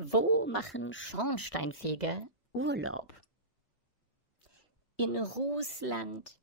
Wo machen Schornsteinfeger Urlaub? In Russland.